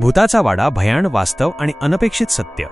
भूताचा वाडा भयाण वास्तव आणि अनपेक्षित सत्य.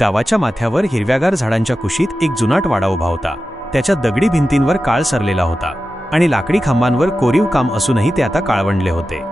गावाच्या माथ्यावर हिरव्यागार झाडांच्या कुशीत एक जुनाट वाडा उभा होता. त्याच्या दगडी भिंतींवर काळ सरलेला होता आणि लाकडी खांबांवर कोरीव काम असूनही ते आता काळवंडले होते.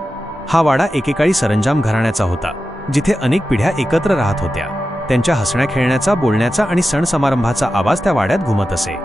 हा वाडा एकेकाळी सरंजाम घराण्याचा होता जिथे अनेक पिढ्या एकत्र राहत होत्या. त्यांच्या हसण्या खेळण्याचा बोलण्याचा आणि सण समारंभाचा आवाज त्या वाड्यात घुमत असे.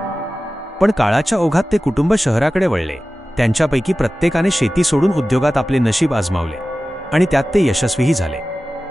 पण काळाच्या ओघात ते कुटुंब शहराकडे वळले. त्यांच्यापैकी प्रत्येकाने शेती सोडून उद्योगात आपले नशीब आजमावले. आणि त्यात ते यशस्वीही झाले.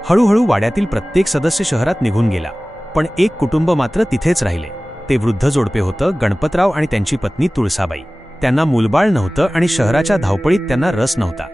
हळूहळू वाड्यातील प्रत्येक सदस्य शहरात निघून गेला. पण एक कुटुंब मात्र तिथेच राहिले. ते वृद्ध जोडपे होतं गणपतराव आणि त्यांची पत्नी तुळसाबाई. त्यांना मूलबाळ नव्हतं आणि शहराच्या धावपळीत त्यांना रस नव्हता.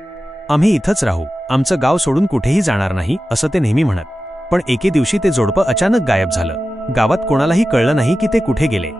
आम्ही इथंच राहू. आमचं गाव सोडून कुठेही जाणार नाही असं ते नेहमी म्हणत. पण एके दिवशी ते जोडपं अचानक गायब झालं. गावात कोणालाही कळलं नाही की ते कुठे गेले.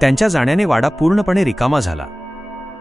त्यांच्या जाण्याने वाडा पूर्णपणे रिकामा झाला.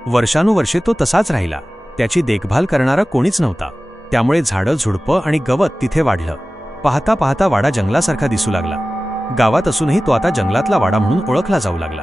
वर्षानुवर्षे तो तसाच राहिला. त्याची देखभाल करणारा कोणीच नव्हता. त्यामुळे झाडं झुडपं आणि गवत तिथे वाढलं. पाहता पाहता वाडा जंगलासारखा दिसू लागला. गावात असूनही तो आता जंगलातला वाडा म्हणून ओळखला जाऊ लागला.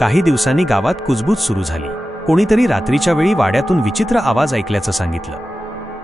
काही दिवसांनी गावात कुजबूज सुरू झाली. कोणीतरी रात्रीच्या वेळी वाड्यातून विचित्र आवाज ऐकल्याचं सांगितलं.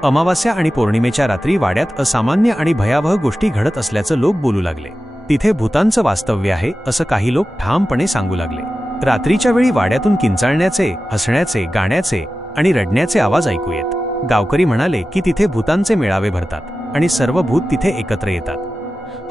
अमावास्या आणि पौर्णिमेच्या रात्री वाड्यात असामान्य आणि भयावह गोष्टी घडत असल्याचं लोक बोलू लागले. तिथे भूतांचं वास्तव्य आहे असं काही लोक ठामपणे सांगू लागले. रात्रीच्या वेळी वाड्यातून किंचाळण्याचे हसण्याचे गाण्याचे आणि रडण्याचे आवाज ऐकू येत गावकरी म्हणाले की तिथे भूतांचे मेळावे भरतात आणि सर्व भूत तिथे एकत्र येतात.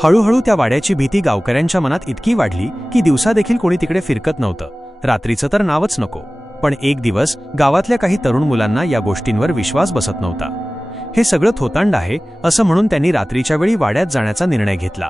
हळूहळू त्या वाड्याची भीती गावकऱ्यांच्या मनात इतकी वाढली की दिवसादेखील कोणी तिकडे फिरकत नव्हतं. रात्रीचं तर नावच नको. पण एक दिवस गावातल्या काही तरुण मुलांना या गोष्टींवर विश्वास बसत नव्हता. हे सगळं थोतांड आहे असं म्हणून त्यांनी रात्रीच्या वेळी वाड्यात जाण्याचा निर्णय घेतला.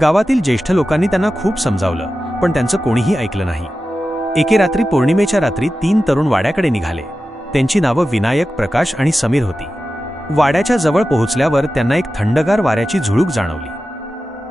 गावातील ज्येष्ठ लोकांनी त्यांना खूप समजावलं पण त्यांचं कोणीही ऐकलं नाही. एके रात्री पौर्णिमेच्या रात्री तीन तरुण वाड्याकडे निघाले. त्यांची नावं विनायक प्रकाश आणि समीर होती. वाड्याच्या जवळ पोहोचल्यावर त्यांना एक थंडगार वाऱ्याची झुळूक जाणवली.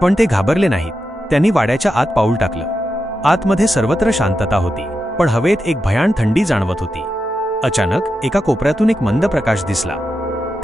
पण ते घाबरले नाहीत. त्यांनी वाड्याच्या आत पाऊल टाकलं. आतमध्ये सर्वत्र शांतता होती पण हवेत एक भयाण थंडी जाणवत होती. अचानक एका कोपऱ्यातून एक मंद प्रकाश दिसला.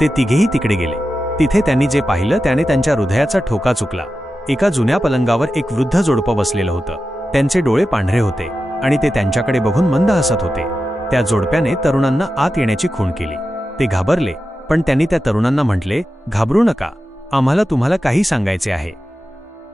ते तिघेही तिकडे गेले. तिथे त्यांनी जे पाहिलं त्याने त्यांच्या हृदयाचा ठोका चुकला. एका जुन्या पलंगावर एक वृद्ध जोडपं बसलेलं होतं. त्यांचे डोळे पांढरे होते आणि ते त्यांच्याकडे बघून मंद हसत होते. त्या जोडप्याने तरुणांना आत येण्याची खूण केली. ते घाबरले पण त्यांनी त्या तरुणांना म्हटले घाबरू नका आम्हाला तुम्हाला काही सांगायचे आहे.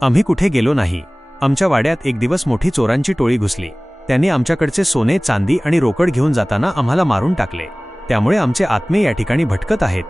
आम्ही कुठे गेलो नाही. आमच्या वाड्यात एक दिवस मोठी चोरांची टोळी घुसली. त्यांनी आमच्याकडचे सोने चांदी आणि रोकड घेऊन जाताना आम्हाला मारून टाकले. त्यामुळे आमचे आत्मे या ठिकाणी भटकत आहेत.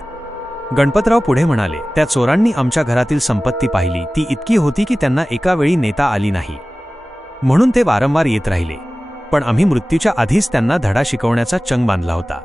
गणपतराव पुढे म्हणाले त्या चोरांनी आमच्या घरातील संपत्ती पाहिली. ती इतकी होती की त्यांना एका वेळी नेता आली नाही. म्हणून ते वारंवार येत राहिले. पण आम्ही मृत्यूच्या आधीच त्यांना धडा शिकवण्याचा चंग बांधला होता.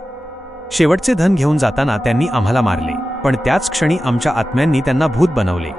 शेवटचे धन घेऊन जाताना त्यांनी आम्हाला मारले पण त्याच क्षणी आमच्या आत्म्यांनी त्यांना भूत बनवले.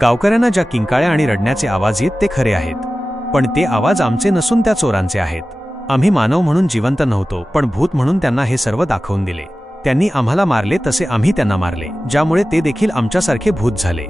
गावकऱ्यांना ज्या किंकाळ्या आणि रडण्याचे आवाज येत ते खरे आहेत. पण ते आवाज आमचे नसून त्या चोरांचे आहेत. आम्ही मानव म्हणून जिवंत नव्हतो पण भूत म्हणून त्यांना हे सर्व दाखवून दिले. त्यांनी आम्हाला मारले तसे आम्ही त्यांना मारले ज्यामुळे ते देखील आमच्यासारखे भूत झाले.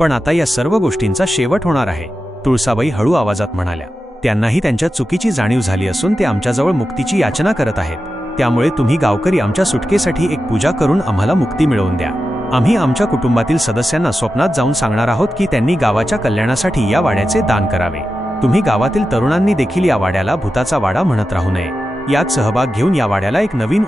पण आता या सर्व गोष्टींचा शेवट होणार आहे तुळसाबाई हळू आवाजात म्हणाल्या. त्यांनाही त्यांच्या चुकीची जाणीव झाली असून ते आमच्याजवळ मुक्तीची याचना करत आहेत. त्यामुळे तुम्ही गावकरी आमच्या सुटकेसाठी एक पूजा करून आम्हाला मुक्ती मिळवून द्या. आम्ही आमच्या कुटुंबातील सदस्यांना स्वप्नात जाऊन सांगणार आहोत की त्यांनी गावाच्या कल्याणासाठी या वाड्याचे दान करावे. तुम्ही गावातील तरुणांनी देखील या वाड्याला भूताचा वाडा म्हणत राहू नये. यात सहभाग घेऊन या वाड्याला एक नवीन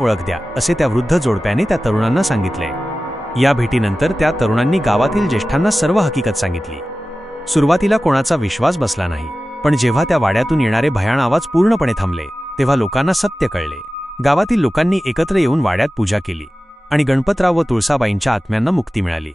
ओळख द्या असे त्या वृद्ध जोडप्याने त्या तरुणांना सांगितले. या भेटीनंतर त्या तरुणांनी गावातील ज्येष्ठांना सर्व हकीकत सांगितली. सुरुवातीला कोणाचा विश्वास बसला नाही. पण जेव्हा त्या वाड्यातून येणारे भयाण आवाज पूर्णपणे थांबले तेव्हा लोकांना सत्य कळले. गावातील लोकांनी एकत्र येऊन वाड्यात पूजा केली आणि गणपतराव व तुळसाबाईंच्या आत्म्यांना मुक्ती मिळाली.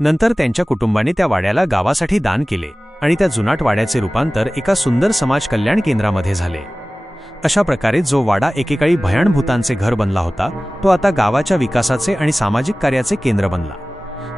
नंतर त्यांच्या कुटुंबाने त्या वाड्याला गावासाठी दान केले आणि त्या जुनाट वाड्याचे रूपांतर एका सुंदर समाज कल्याण केंद्रामध्ये झाले. अशा प्रकारे जो वाडा एकेकाळी भयाणभूतांचे घर बनला होता तो आता गावाच्या विकासाचे आणि सामाजिक कार्याचे केंद्र बनला.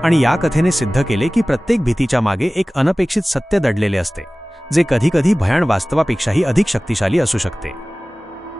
आणि या कथेने सिद्ध केले की प्रत्येक भीतीच्या मागे एक अनपेक्षित सत्य दडलेले असते. जे कधीकधी भयाण वास्तवापेक्षाही अधिक शक्तिशाली असू शकते.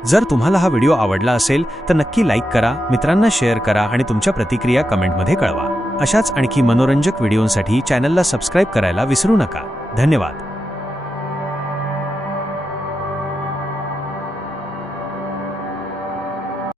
जर तुम्हाला हा व्हिडिओ आवडला असेल तर नक्की लाईक करा मित्रांना शेअर करा आणि तुमच्या प्रतिक्रिया कमेंटमध्ये कळवा. अशाच आणखी मनोरंजक व्हिडिओंसाठी चॅनलला सबस्क्राईब करायला विसरू नका. धन्यवाद.